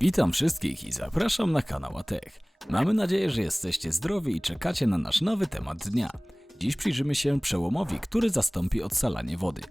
Witam wszystkich i zapraszam na kanał Atech. Mamy nadzieję, że jesteście zdrowi i czekacie na nasz nowy temat dnia. Dziś przyjrzymy się przełomowi, który zastąpi odsalanie wody.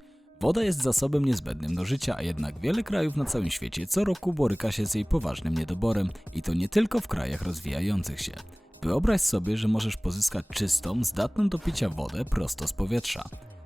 Woda jest zasobem niezbędnym do życia, a jednak wiele krajów na całym świecie co roku boryka się z jej poważnym niedoborem i to nie tylko w krajach rozwijających się. Wyobraź sobie, że możesz pozyskać czystą, zdatną do picia wodę prosto z powietrza.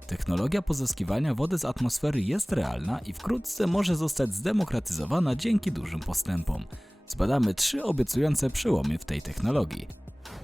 Technologia pozyskiwania wody z atmosfery jest realna i wkrótce może zostać zdemokratyzowana dzięki dużym postępom. Zbadamy trzy obiecujące przełomy w tej technologii.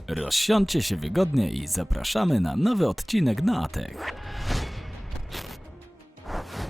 Rozsiądźcie się wygodnie i zapraszamy na nowy odcinek na Atech.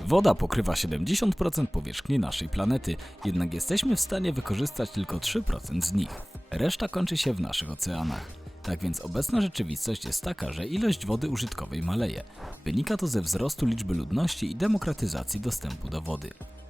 Woda pokrywa 70% powierzchni naszej planety, jednak jesteśmy w stanie wykorzystać tylko 3% z nich. Reszta kończy się w naszych oceanach. Tak więc obecna rzeczywistość jest taka, że ilość wody użytkowej maleje. Wynika to ze wzrostu liczby ludności i demokratyzacji dostępu do wody.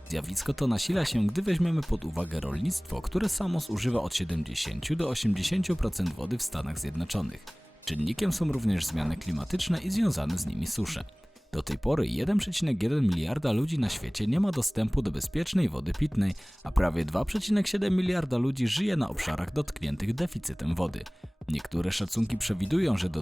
Zjawisko to nasila się, gdy weźmiemy pod uwagę rolnictwo, które samo zużywa od 70 do 80% wody w Stanach Zjednoczonych. Czynnikiem są również zmiany klimatyczne i związane z nimi susze. Do tej pory 1,1 miliarda ludzi na świecie nie ma dostępu do bezpiecznej wody pitnej, a prawie 2,7 miliarda ludzi żyje na obszarach dotkniętych deficytem wody. Niektóre szacunki przewidują, że do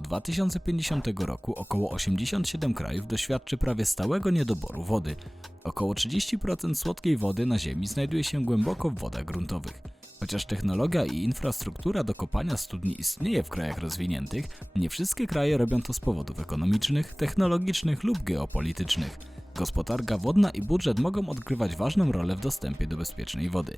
2050 roku około 87 krajów doświadczy prawie stałego niedoboru wody. Około 30% słodkiej wody na Ziemi znajduje się głęboko w wodach gruntowych. Chociaż technologia i infrastruktura do kopania studni istnieje w krajach rozwiniętych, nie wszystkie kraje robią to z powodów ekonomicznych, technologicznych lub geopolitycznych. Gospodarka wodna i budżet mogą odgrywać ważną rolę w dostępie do bezpiecznej wody.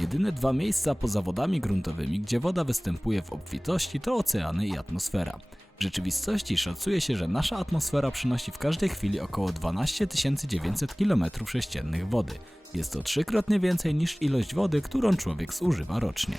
Jedyne dwa miejsca poza wodami gruntowymi, gdzie woda występuje w obfitości, to oceany i atmosfera. W rzeczywistości szacuje się, że nasza atmosfera przynosi w każdej chwili około 12 900 km3 wody. Jest to trzykrotnie więcej niż ilość wody, którą człowiek zużywa rocznie.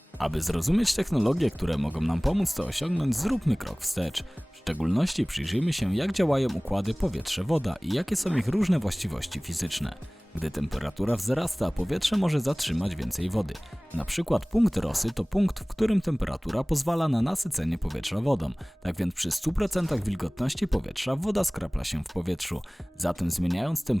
Aby zrozumieć technologie, które mogą nam pomóc to osiągnąć, zróbmy krok wstecz. W szczególności przyjrzyjmy się, jak działają układy powietrze-woda i jakie są ich różne właściwości fizyczne. Gdy temperatura wzrasta, powietrze może zatrzymać więcej wody. Na przykład punkt Rosy to punkt, w którym temperatura pozwala na nasycenie powietrza wodą. Tak więc przy 100% wilgotności powietrza woda skrapla się w powietrzu. Zatem zmieniając ten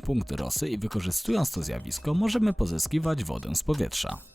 punkt Rosy i wykorzystując to zjawisko, możemy pozyskiwać wodę z powietrza.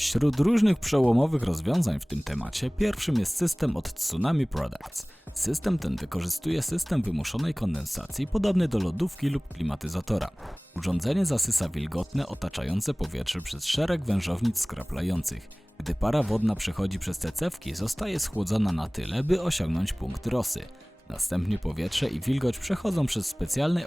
Wśród różnych przełomowych rozwiązań w tym temacie pierwszym jest system od Tsunami Products. System ten wykorzystuje system wymuszonej kondensacji podobny do lodówki lub klimatyzatora. Urządzenie zasysa wilgotne otaczające powietrze przez szereg wężownic skraplających. Gdy para wodna przechodzi przez te cewki, zostaje schłodzona na tyle, by osiągnąć punkt rosy. Następnie powietrze i wilgoć przechodzą przez specjalne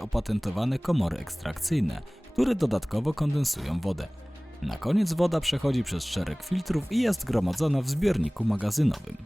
opatentowane komory ekstrakcyjne, które dodatkowo kondensują wodę. Na koniec woda przechodzi przez szereg filtrów i jest gromadzona w zbiorniku magazynowym.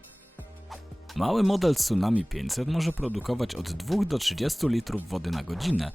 Mały model Tsunami 500 może produkować od 2 do 30 litrów wody na godzinę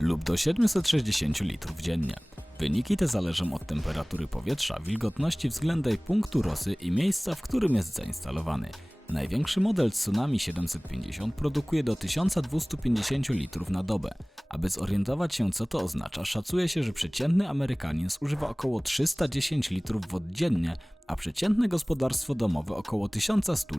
lub do 760 litrów dziennie. Wyniki te zależą od temperatury powietrza, wilgotności względem punktu rosy i miejsca, w którym jest zainstalowany. Największy model Tsunami 750 produkuje do 1250 litrów na dobę. Aby zorientować się co to oznacza, szacuje się, że przeciętny Amerykanin zużywa około 310 litrów wody dziennie, a przeciętne gospodarstwo domowe około 1100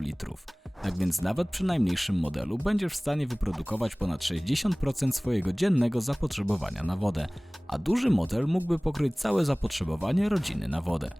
litrów. Tak więc nawet przy najmniejszym modelu będziesz w stanie wyprodukować ponad 60% swojego dziennego zapotrzebowania na wodę, a duży model mógłby pokryć całe zapotrzebowanie rodziny na wodę.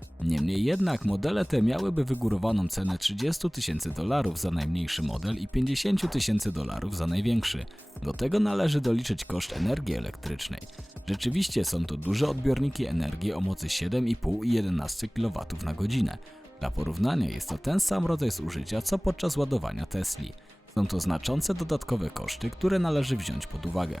Niemniej jednak modele te miałyby wygórowaną cenę 30 tysięcy dolarów za najmniejszy model i 50 tysięcy dolarów za największy. Do tego należy doliczyć koszt energii elektrycznej. Rzeczywiście są to duże odbiorniki energii o mocy 7,5 i 11 kW na godzinę. Dla porównania jest to ten sam rodzaj zużycia co podczas ładowania Tesli. Są to znaczące dodatkowe koszty, które należy wziąć pod uwagę.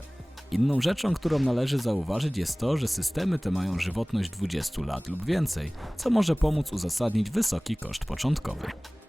Inną rzeczą, którą należy zauważyć jest to, że systemy te mają żywotność 20 lat lub więcej, co może pomóc uzasadnić wysoki koszt początkowy.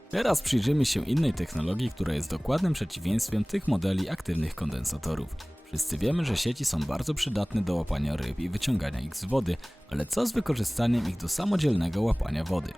Teraz przyjrzymy się innej technologii, która jest dokładnym przeciwieństwem tych modeli aktywnych kondensatorów. Wszyscy wiemy, że sieci są bardzo przydatne do łapania ryb i wyciągania ich z wody, ale co z wykorzystaniem ich do samodzielnego łapania wody?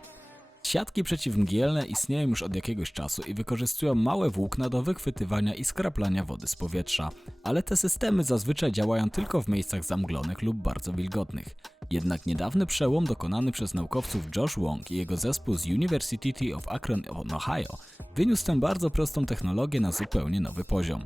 Siatki przeciwmgielne istnieją już od jakiegoś czasu i wykorzystują małe włókna do wychwytywania i skraplania wody z powietrza, ale te systemy zazwyczaj działają tylko w miejscach zamglonych lub bardzo wilgotnych. Jednak niedawny przełom dokonany przez naukowców Josh Wong i jego zespół z University of Akron Ohio wyniósł tę bardzo prostą technologię na zupełnie nowy poziom.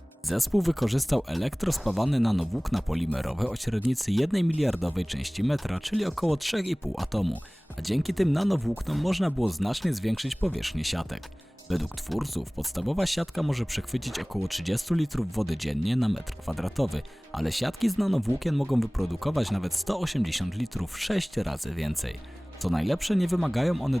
Zespół wykorzystał elektrospawane nanowłókna polimerowe o średnicy 1 miliardowej części metra, czyli około 3,5 atomu, a dzięki tym nanowłóknom można było znacznie zwiększyć powierzchnię siatek. Według twórców podstawowa siatka może przechwycić około 30 litrów wody dziennie na metr kwadratowy, ale siatki z nanowłókien mogą wyprodukować nawet 180 litrów 6 razy więcej. Co najlepsze, nie wymagają one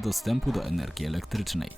dostępu do energii elektrycznej.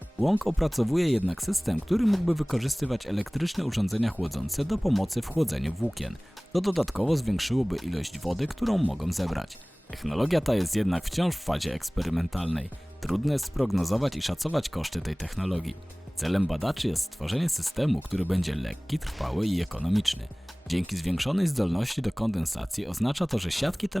Łąk opracowuje jednak system, który mógłby wykorzystywać elektryczne urządzenia chłodzące do pomocy w chłodzeniu włókien. To dodatkowo zwiększyłoby ilość wody, którą mogą zebrać. Technologia ta jest jednak wciąż w fazie eksperymentalnej. Trudno jest sprognozować i szacować koszty tej technologii. Celem badaczy jest stworzenie systemu, który będzie lekki, trwały i ekonomiczny. Dzięki zwiększonej zdolności do kondensacji oznacza to, że siatki te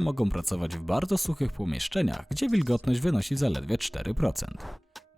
mogą pracować w bardzo suchych pomieszczeniach, gdzie wilgotność wynosi zaledwie 4%.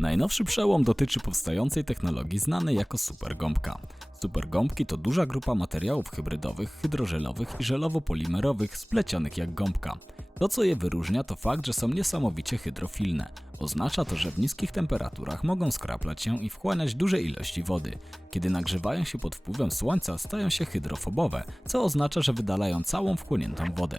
Najnowszy przełom dotyczy powstającej technologii znanej jako supergąbka. Supergąbki to duża grupa materiałów hybrydowych, hydrożelowych i żelowo-polimerowych splecionych jak gąbka. To co je wyróżnia to fakt, że są niesamowicie hydrofilne. Oznacza to, że w niskich temperaturach mogą skraplać się i wchłaniać duże ilości wody. Kiedy nagrzewają się pod wpływem słońca stają się hydrofobowe, co oznacza, że wydalają całą wchłoniętą wodę.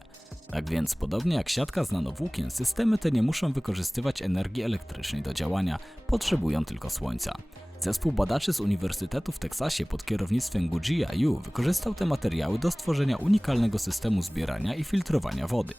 Tak więc, podobnie jak siatka z nanowłókien, systemy te nie muszą wykorzystywać energii elektrycznej do działania, potrzebują tylko słońca. Zespół badaczy z Uniwersytetu w Teksasie pod kierownictwem Gujia Yu wykorzystał te materiały do stworzenia unikalnego systemu zbierania i filtrowania wody.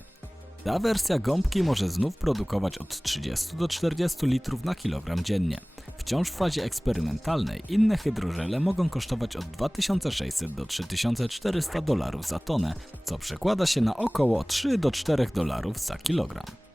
Ta wersja gąbki może znów produkować od 30 do 40 litrów na kilogram dziennie. Wciąż w fazie eksperymentalnej inne hydrożele mogą kosztować od 2600 do 3400 dolarów za tonę, co przekłada się na około 3 do 4 dolarów za kilogram.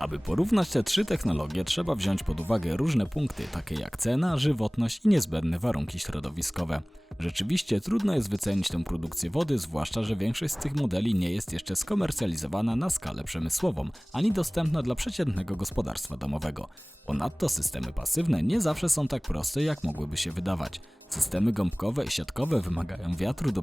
Aby porównać te trzy technologie, trzeba wziąć pod uwagę różne punkty, takie jak cena, żywotność i niezbędne warunki środowiskowe. Rzeczywiście trudno jest wycenić tę produkcję wody, zwłaszcza, że większość z tych modeli nie jest jeszcze skomercjalizowana na skalę przemysłową, ani dostępna dla przeciętnego gospodarstwa domowego. Ponadto systemy pasywne nie zawsze są tak proste, jak mogłyby się wydawać. Systemy gąbkowe i siatkowe wymagają wiatru do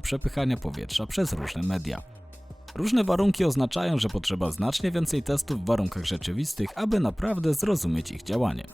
przepychania powietrza przez różne media. Różne warunki oznaczają, że potrzeba znacznie więcej testów w warunkach rzeczywistych, aby naprawdę zrozumieć ich działanie.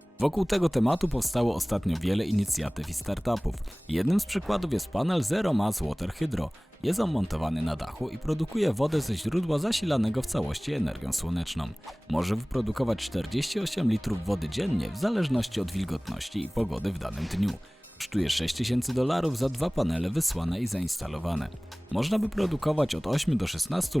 Wokół tego tematu powstało ostatnio wiele inicjatyw i startupów. Jednym z przykładów jest panel Zero Mass Water Hydro. Jest on montowany na dachu i produkuje wodę ze źródła zasilanego w całości energią słoneczną. Może wyprodukować 48 litrów wody dziennie w zależności od wilgotności i pogody w danym dniu. Kosztuje 6000 dolarów za dwa panele wysłane i zainstalowane. Można by produkować od 8 do 16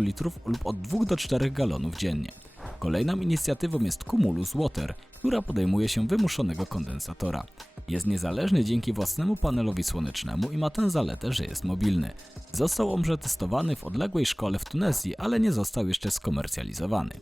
litrów lub od 2 do 4 galonów dziennie. Kolejną inicjatywą jest Cumulus Water, która podejmuje się wymuszonego kondensatora. Jest niezależny dzięki własnemu panelowi słonecznemu i ma tę zaletę, że jest mobilny. Został on przetestowany w odległej szkole w Tunezji, ale nie został jeszcze skomercjalizowany.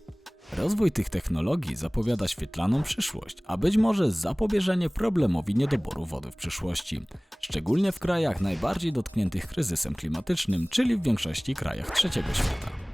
Rozwój tych technologii zapowiada świetlaną przyszłość, a być może zapobieżenie problemowi niedoboru wody w przyszłości, szczególnie w krajach najbardziej dotkniętych kryzysem klimatycznym, czyli w większości krajach trzeciego świata.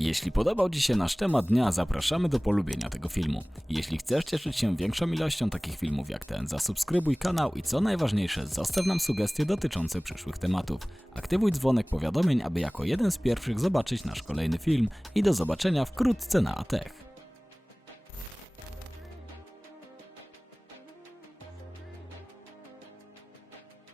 Jeśli podobał Ci się nasz temat dnia, zapraszamy do polubienia tego filmu. Jeśli chcesz cieszyć się większą ilością takich filmów jak ten, zasubskrybuj kanał i co najważniejsze, zostaw nam sugestie dotyczące przyszłych tematów. Aktywuj dzwonek powiadomień, aby jako jeden z pierwszych zobaczyć nasz kolejny film i do zobaczenia wkrótce na Atech.